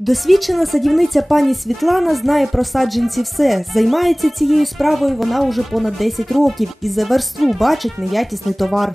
Досвідчена садівниця пані Світлана знає про саджанці все. Займається цією справою вона уже понад 10 років і за верству бачить неякісний товар.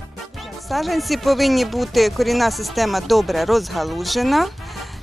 Саджанці повинні бути корінна система добре розгалужена,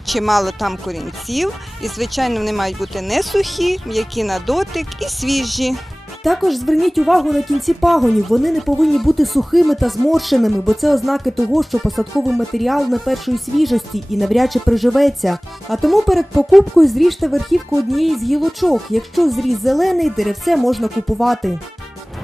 чимало там корінців. І, звичайно, вони мають бути не сухі, м'які на дотик і свіжі. Також зверніть увагу на кінці пагонів. Вони не повинні бути сухими та зморшеними, бо це ознаки того, що посадковий матеріал не першої свіжості і навряд чи приживеться. А тому перед покупкою зріжте верхівку однієї з гілочок. Якщо зріз зелений, деревце можна купувати.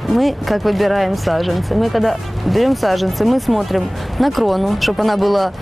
Мы как выбираем саженцы? Мы когда берем саженцы, мы смотрим на крону, чтобы она была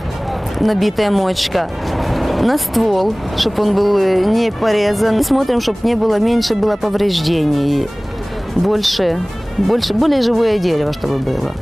набитая мочка, на ствол, чтобы он был э, не порезан. И смотрим, чтобы не было меньше было повреждений, больше, больше, более живое дерево, чтобы было.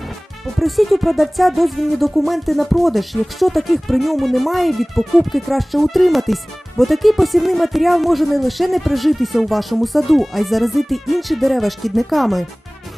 Попросіть у продавця дозвільні документи на продаж. Якщо таких при ньому немає, від покупки краще утриматись, бо такий посівний матеріал може не лише не прижитися у вашому саду, а й заразити інші дерева шкідниками.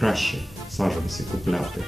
краще саджанці купляти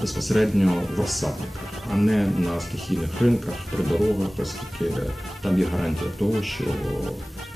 безпосередньо в розсадниках, а не на стихійних ринках, при дорогах, оскільки там є гарантія того, що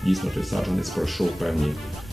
дійсно той саджанець пройшов певні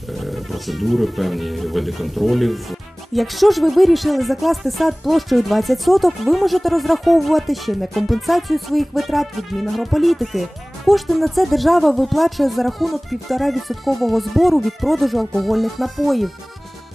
е, процедури, певні види контролів, Якщо ж ви вирішили закласти сад площею 20 соток, ви можете розраховувати ще на компенсацію своїх витрат від Мінагрополітики. Кошти на це держава виплачує за рахунок 1,5% збору від продажу алкогольних напоїв.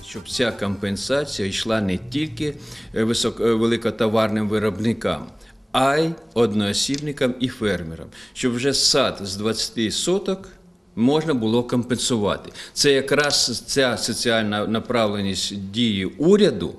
Щоб ця компенсація йшла не тільки е, е, великотоварним виробникам, а й одноосібникам і фермерам, щоб вже сад з 20 соток можна було компенсувати. Це якраз ця соціальна направленість дії уряду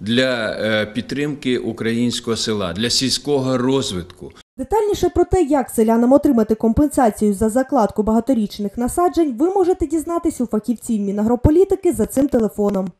для е, підтримки українського села, для сільського розвитку. Детальніше про те, як селянам отримати компенсацію за закладку багаторічних насаджень, ви можете дізнатись у фахівців Мінагрополітики за цим телефоном.